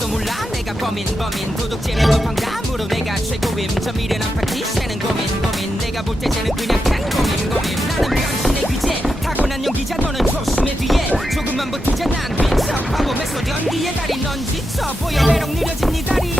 아무도 몰라. 내가 범인 범인. 도둑질을 높은 감으로 내가 최고임. 저 미련 한 파티샤는 고민 고민. 내가 볼때 쟤는 그냥 캔 고민 고민. 나는 변신의 귀재 타고난 용기자 너는 조심해 뒤에. 조금만 버티자 난 미쳐. 바보 메소 연기에 다리 넌 지쳐. 보여 매력 느려진 네 다리.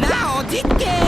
나 어딨게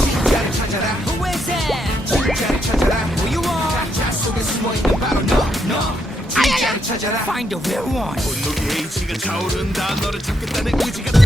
진짜를 찾아라. Who is that? 진짜를 찾아라. Who you are? 가짜 속에 숨어있는 바로 너너. 진짜를 찾아라. Find the real one 분노의 의지가 차오른다 너를 찾겠다는 의지가 우리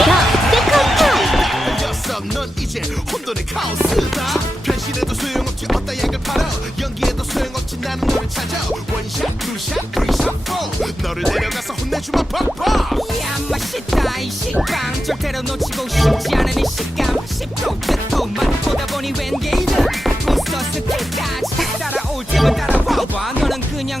세컨타 걸렸어. 넌 이제 혼돈의 카오스다. 변신해도 소용없지 어따 약을 팔아. 연기해도 소용없지 나는 너를 찾아. 원샷 투샷 쓰리샷 포 너를 내려가서 혼내주마 팍팍 야 맛있다 이 식빵 절대로 놓치고 싶지 않은 이 식감. 씹고 뜯고 맛보다 보니 웬 게이드 부스터스 끝까지. 따라올 테면 따라와봐. 너는 그냥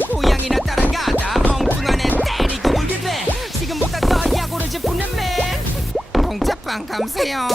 고양이나 따라 짜빵 감세요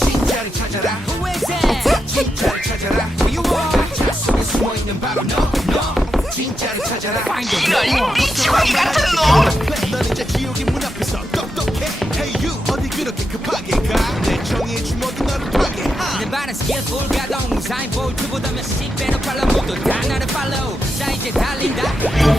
진짜를 찾아라. Who is that? 진짜를 찾아라. Who you are? 가짜 속에 숨어있는 바로 너너. 진짜를 찾아라. Find the real one 미치광이 같은 놈! 넌 이제 지옥의 문 앞에서 똑똑해. Hey you 어디 그렇게 급하게 가내 정의의 주먹이 너를 파괴하! 내 반은 스킬풀 가동. 사인 볼트보다 몇십 배는 빨라. 모두 다 나를 팔로우. 자 이제 달린다.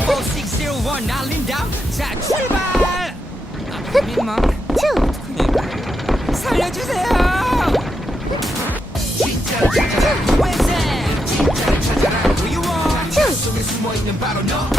24601 날린다. 자 출발! 아, 민망 그니까 살려주세요! 진짜를 찾아라 진짜를 찾아라 Do you want 속에 숨어있는 바로 너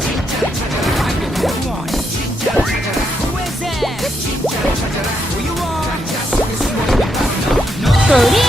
진짜를 찾아라 I do want 진짜를 찾아라 Who is it 진짜를 찾아라 Do you want 속에 숨어있는 바로 너 우리